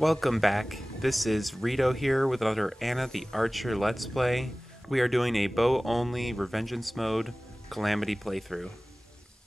Welcome back. This is Ritto here with another Anna the Archer Let's Play. We are doing a bow only Revengeance mode Calamity playthrough.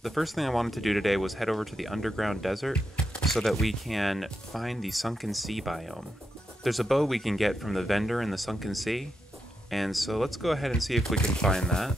The first thing I wanted to do today was head over to the underground desert so that we can find the Sunken Sea biome. There's a bow we can get from the vendor in the Sunken Sea, and so let's go ahead and see if we can find that.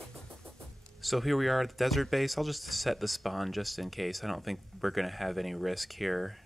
So here we are at the desert base. I'll just set the spawn just in case. I don't think we're going to have any risk here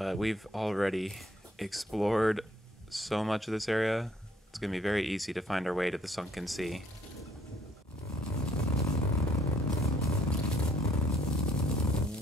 but we've already explored so much of this area. It's going to be very easy to find our way to the sunken sea.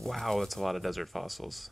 Wow, that's a lot of desert fossils.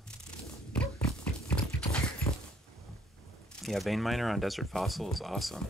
Yeah, vein miner on desert fossil is awesome.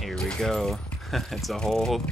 Here we go. it's a whole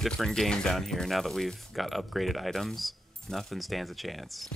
different game down here now that we've got upgraded items. Nothing stands a chance.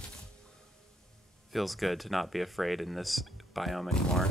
Feels good to not be afraid in this biome anymore.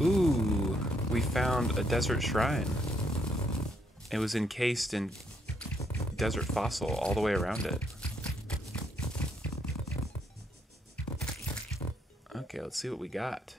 Ooh, we found a desert shrine. It was encased in desert fossil all the way around it. Okay, let's see what we got.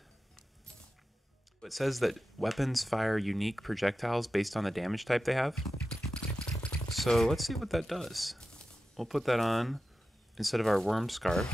It says that weapons fire unique projectiles based on the damage type they have. So let's see what that does. We'll put that on instead of our worm scarf.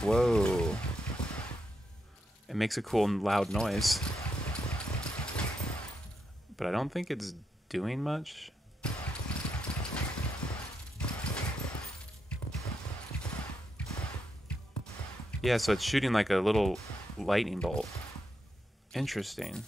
Whoa. It makes a cool and loud noise. But I don't think it's doing much. Yeah, so it's shooting like a little lightning bolt. Interesting.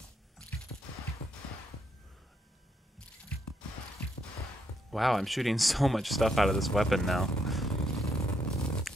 Wow, I'm shooting so much stuff out of this weapon now.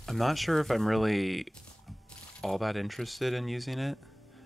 I'm not sure if I'm really all that interested in using it.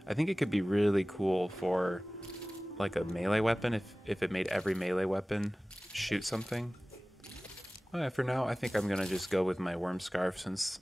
I think it could be really cool for like a melee weapon if, if it made every melee weapon shoot something. Yeah, for now, I think I'm going to just go with my worm scarf since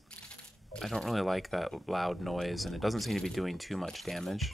I don't really like that loud noise, and it doesn't seem to be doing too much damage.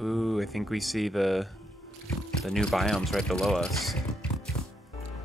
Ooh, I think we see the the new biomes right below us.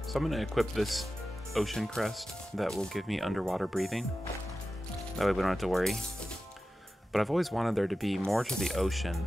So I'm going to equip this ocean crest that will give me underwater breathing. That way we don't have to worry. But I've always wanted there to be more to the ocean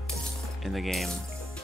in the game,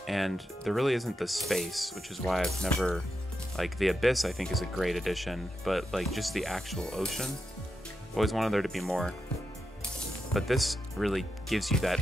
and there really isn't the space, which is why I've never like the Abyss, I think, is a great addition, but like just the actual ocean, always wanted there to be more. But this really gives you that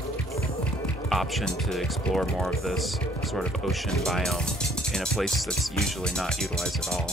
option to explore more of this sort of ocean biome in a place that's usually not utilized at all.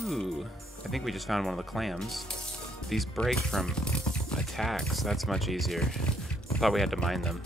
Ooh, I think we just found one of the clams. These break from attacks. That's much easier. I thought we had to mine them.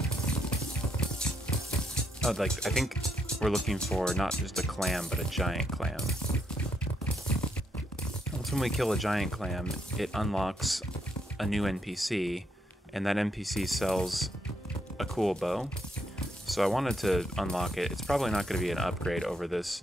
Oh, like, I think we're looking for not just a clam, but a giant clam. Once when we kill a giant clam, it unlocks a new NPC, and that NPC sells a cool bow. So I wanted to unlock it. It's probably not going to be an upgrade over this,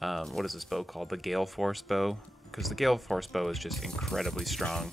um, what is this bow called? The Gale Force bow? Because the Gale Force bow is just incredibly strong.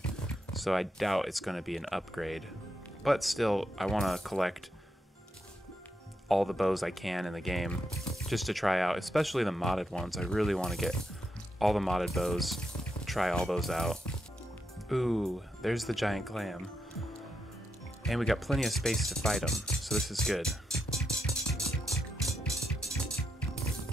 So I doubt it's going to be an upgrade. But still, I want to collect all the bows I can in the game just to try out, especially the modded ones. I really want to get all the modded bows, try all those out. Ooh, there's the giant clam. And we got plenty of space to fight them, so this is good.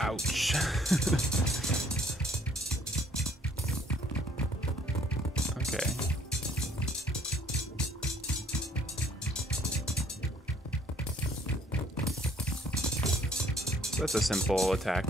Ouch. that's a simple attack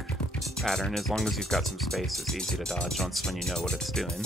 pattern. As long as you've got some space, it's easy to dodge once when you know what it's doing.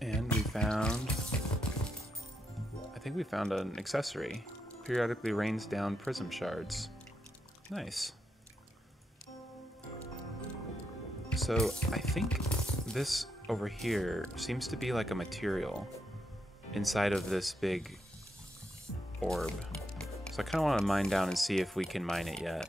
And we found... I think we found an accessory. Periodically rains down prism shards. Nice. So I think this over here seems to be like a material inside of this big orb. So I kind of want to mine down and see if we can mine it yet.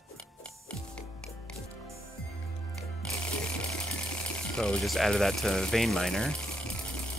So we just added that to Vein Miner.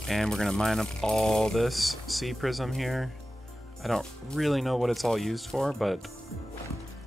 And we're going to mine up all this sea prism here. I don't really know what it's all used for, but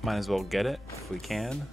might as well get it if we can.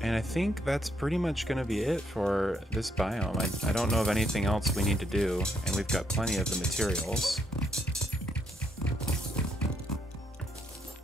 And I think that's pretty much going to be it for this biome. I, I don't know of anything else we need to do, and we've got plenty of the materials.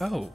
Oh,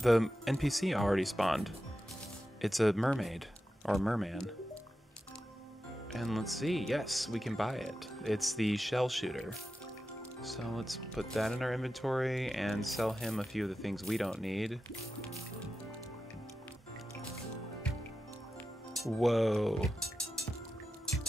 the NPC already spawned. It's a mermaid, or a merman. And let's see, yes, we can buy it. It's the shell shooter. So let's put that in our inventory and sell him a few of the things we don't need. Whoa.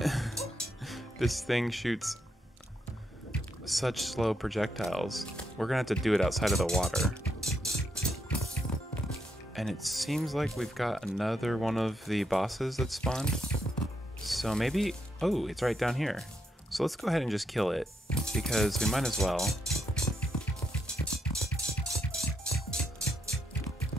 this thing shoots such slow projectiles. We're gonna have to do it outside of the water. And it seems like we've got another one of the bosses that spawned. So maybe... Oh, it's right down here. So let's go ahead and just kill it, because we might as well.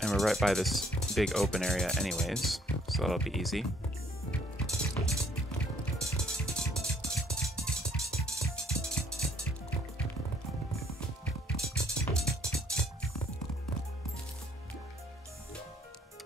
And we're right by this big open area anyways, so that'll be easy.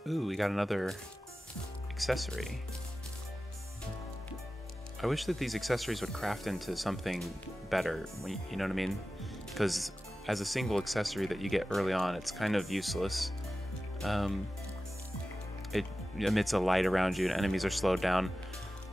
Ooh, we got another accessory. I wish that these accessories would craft into something better, you know what I mean? Because as a single accessory that you get early on, it's kind of useless. Um, it emits a light around you and enemies are slowed down.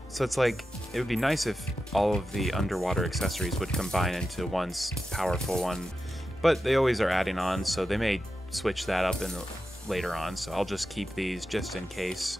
So it's like, it would be nice if all of the underwater accessories would combine into one powerful one, but they always are adding on, so they may switch that up in the, later on, so I'll just keep these just in case.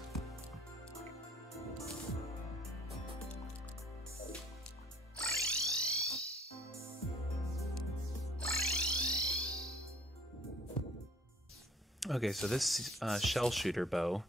Okay, so this uh, shell shooter bow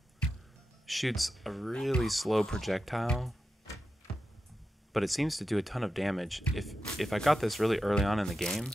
shoots a really slow projectile, but it seems to do a ton of damage. If if I got this really early on in the game,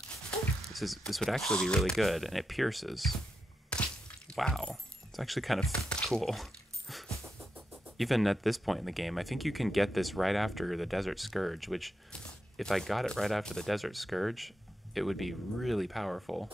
this is this would actually be really good, and it pierces. Wow, it's actually kind of cool. Even at this point in the game, I think you can get this right after the Desert Scourge, which, if I got it right after the Desert Scourge, it would be really powerful.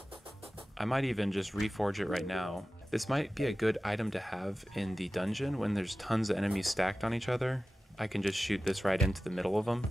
I might even just reforge it right now. This might be a good item to have in the dungeon when there's tons of enemies stacked on each other. I can just shoot this right into the middle of them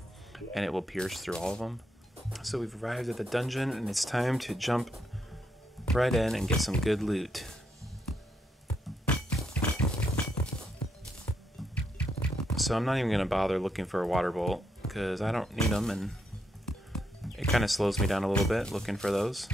and it will pierce through all of them. So we've arrived at the dungeon and it's time to jump right in and get some good loot. So I'm not even going to bother looking for a water bolt because I don't need them and it kind of slows me down a little bit looking for those.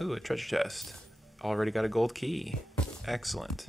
Ooh, a treasure chest. Already got a gold key. Excellent.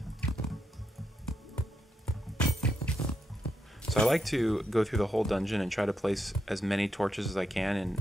So I like to go through the whole dungeon and try to place as many torches as I can in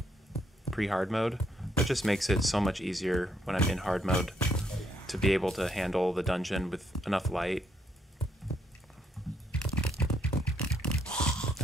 pre-hard mode. That just makes it so much easier when I'm in hard mode to be able to handle the dungeon with enough light.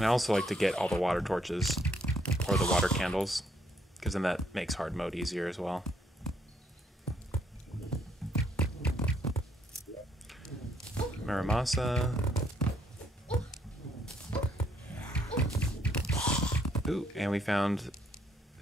And I also like to get all the water torches or the water candles because then that makes hard mode easier as well. Muramasa. Ooh, and we found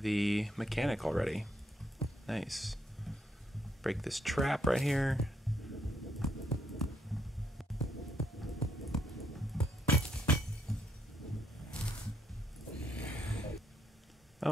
the mechanic already. Nice. Break this trap right here.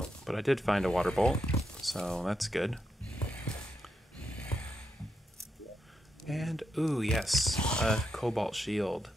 Oh, but I did find a water bolt, so that's good. And, ooh, yes, a cobalt shield.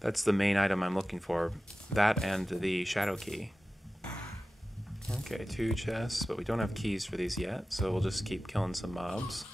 That's the main item I'm looking for. That and the shadow key. Okay, two chests, but we don't have keys for these yet, so we'll just keep killing some mobs.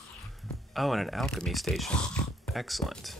Oh, and an alchemy station. Excellent.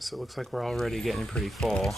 So it looks like we're already getting pretty full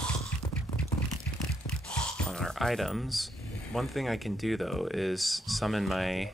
on our items. One thing I can do, though, is summon my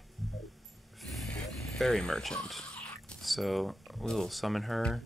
fairy merchant. So we'll summon her,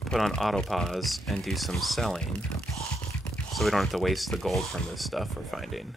put on auto pause, and do some selling. So we don't have to waste the gold from this stuff we're finding.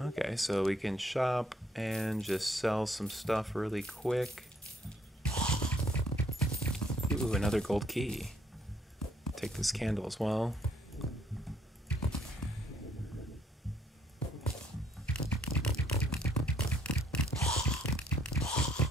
Okay, so we can shop and just sell some stuff really quick. Ooh, another gold key. Take this candle as well.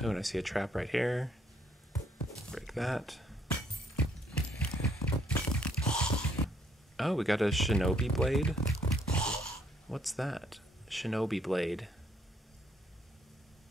Oh, and I see a trap right here. Break that. Oh, we got a shinobi blade. What's that? Shinobi blade.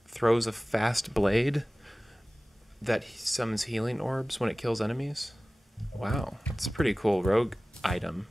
Throws a fast blade that summons healing orbs when it kills enemies. Wow, that's a pretty cool rogue item.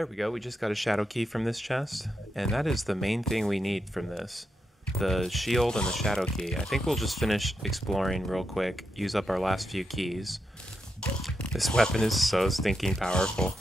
There we go, we just got a shadow key from this chest, and that is the main thing we need from this. The shield and the shadow key. I think we'll just finish exploring real quick, use up our last few keys, this weapon is so stinking powerful.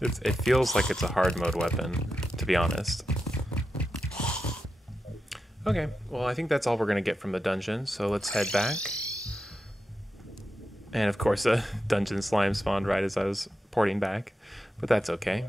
it feels like it's a hard mode weapon, to be honest. Okay, well I think that's all we're going to get from the dungeon, so let's head back. And of course a dungeon slime spawned right as I was porting back, but that's okay.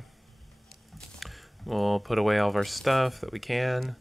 We'll put away all of our stuff that we can.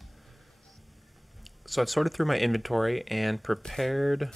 So I've sorted through my inventory and prepared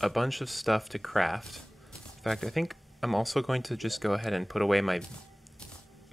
a bunch of stuff to craft. In fact, I think I'm also going to just go ahead and put away my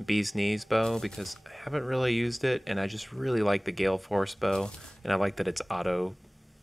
Bee's Knees bow because I haven't really used it and I just really like the Gale Force bow and I like that it's auto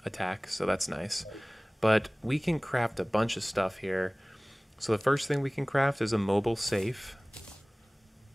attack, so that's nice. But we can craft a bunch of stuff here. So the first thing we can craft is a mobile safe.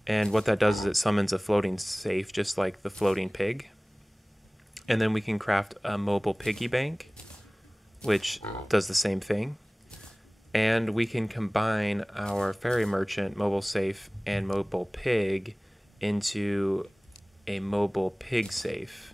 And what that does is it summons a floating safe just like the floating pig. And then we can craft a mobile piggy bank which does the same thing. And we can combine our Fairy Merchant, Mobile Safe, and Mobile Pig into a Mobile Pig Safe,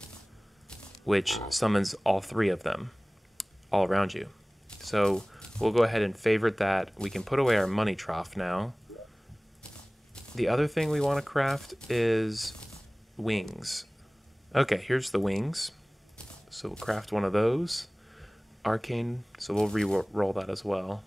which summons all three of them all around you. So we'll go ahead and favorite that. We can put away our money trough now. The other thing we want to craft is wings. Okay, here's the wings. So we'll craft one of those. Arcane, so we'll re-roll that as well.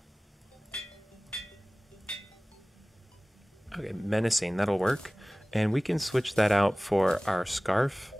Okay, Menacing, that'll work. And we can switch that out for our Scarf.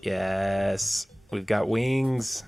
Yes, we've got wings.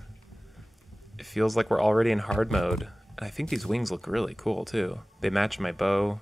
It feels like we're already in hard mode. I think these wings look really cool too. They match my bow.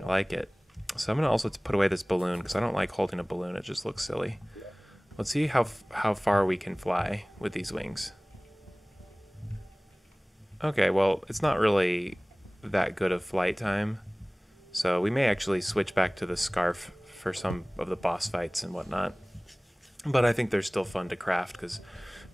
I like it. So I'm gonna also put away this balloon because I don't like holding a balloon. It just looks silly. Let's see how how far we can fly with these wings. Okay, well, it's not really that good of flight time. So we may actually switch back to the scarf for some of the boss fights and whatnot. But I think they're still fun to craft because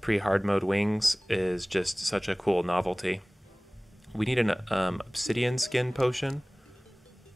pre-hard mode wings is just such a cool novelty. We need an um, obsidian skin potion,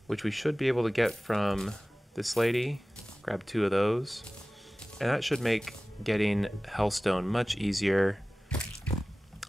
which we should be able to get from this lady. Grab two of those. And that should make getting Hellstone much easier.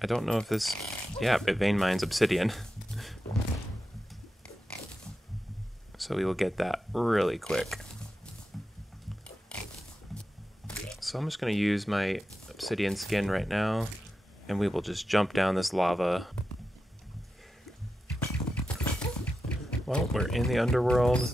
I don't know if this yeah, it vein mines obsidian. so we will get that really quick. So I'm just going to use my obsidian skin right now, and we will just jump down this lava. Well, we're in the underworld.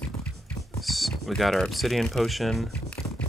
We got our obsidian potion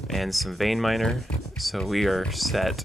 and some vein miner, so we are set.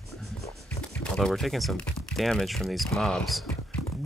Although we're taking some damage from these mobs.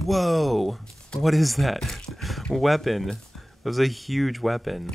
Whoa! What is that? weapon. That was a huge weapon.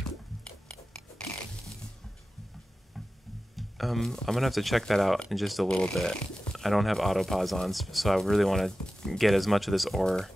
Um, I'm gonna have to check that out in just a little bit. I don't have auto pause on, so I really want to get as much of this ore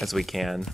as we can.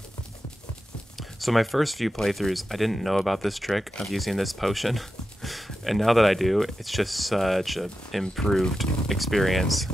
So my first few playthroughs, I didn't know about this trick of using this potion. and now that I do, it's just such an improved experience.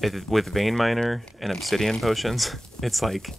it, with vein miner and obsidian potions, it's like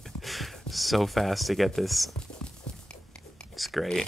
so fast to get this. It's great.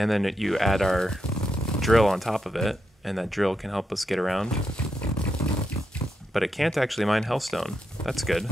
And then you add our drill on top of it, and that drill can help us get around. But it can't actually mine hellstone. That's good.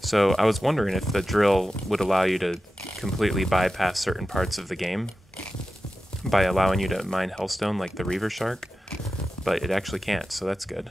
So I was wondering if the drill would allow you to completely bypass certain parts of the game. by allowing you to mine hellstone like the Reaver Shark, but it actually can't, so that's good.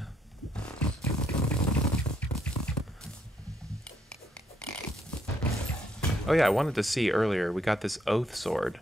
Oh yeah, I wanted to see earlier, we got this Oath Sword.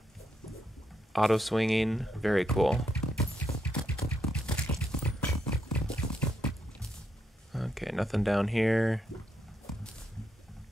Auto swinging, very cool. Okay, nothing down here.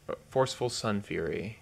Oh, Forceful Sun Fury.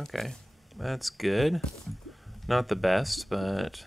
Okay, that's good. Not the best, but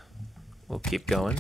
we'll keep going.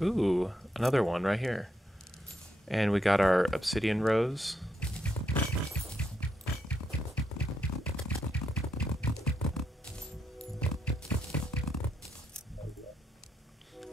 Ooh, another one right here. And we got our obsidian rose.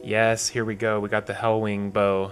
Yes, here we go. We got the Hellwing bow.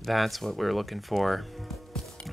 That's what we're looking for.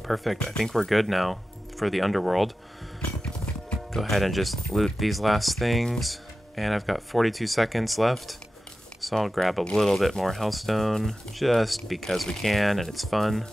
Perfect. I think we're good now for the underworld. Go ahead and just loot these last things. And I've got 42 seconds left. So I'll grab a little bit more Hellstone just because we can and it's fun.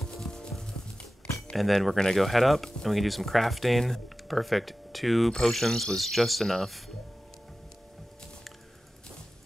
And then we're to go head up and we can do some crafting. Perfect. Two potions was just enough.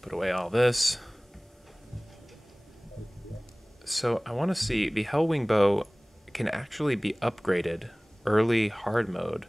Put away all this. So I want to see the Hellwing bow can actually be upgraded early hard mode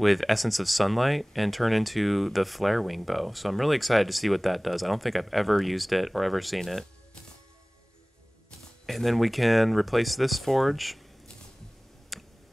with Essence of Sunlight and turn into the Flare Wing bow. So I'm really excited to see what that does. I don't think I've ever used it or ever seen it. And then we can replace this forge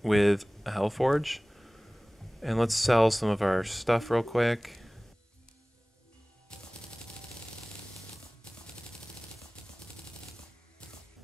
with a Hell Forge. And let's sell some of our stuff real quick.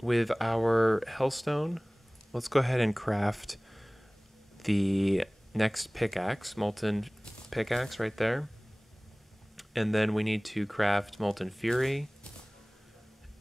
With our Hellstone, let's go ahead and craft the next pickaxe, molten pickaxe right there. And then we need to craft molten fury.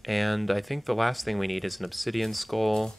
And I think the last thing we need is an obsidian skull,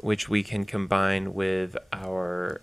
which we can combine with our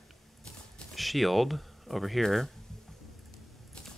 shield over here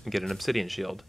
and get an obsidian shield.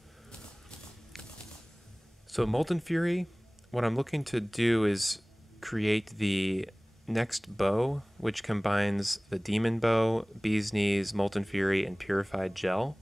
So molten fury, what I'm looking to do is create the next bow, which combines the Demon Bow, Bee's Knees, Molten Fury, and Purified Gel,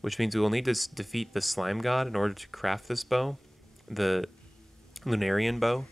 which means we will need to defeat the Slime God in order to craft this bow, the Lunarian Bow.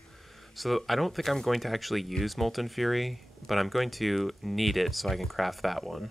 So I don't think I'm going to actually use Molten Fury, but I'm going to need it so I can craft that one.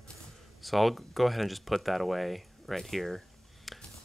So I'll go ahead and just put that away right here.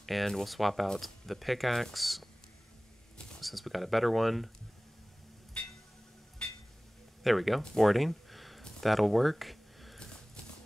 And we'll swap out the pickaxe since we got a better one. There we go, warding. That'll work.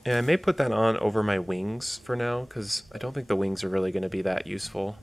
And I may put that on over my wings for now, because I don't think the wings are really going to be that useful.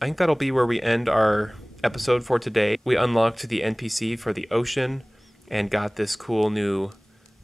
I think that'll be where we end our episode for today. We unlocked the NPC for the ocean and got this cool new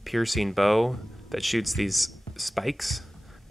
piercing bow that shoots these spikes.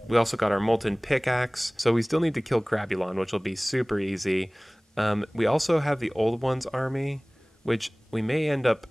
We also got our molten pickaxe, so we still need to kill Crabulon, which will be super easy. Um, we also have the old one's army, which we may end up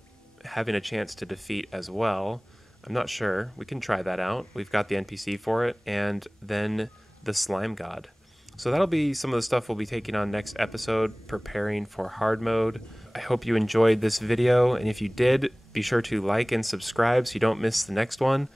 having a chance to defeat as well. I'm not sure. We can try that out. We've got the NPC for it, and then the Slime God. So that'll be some of the stuff we'll be taking on next episode, preparing for hard mode. I hope you enjoyed this video, and if you did, be sure to like and subscribe so you don't miss the next one.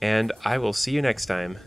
And I will see you next time.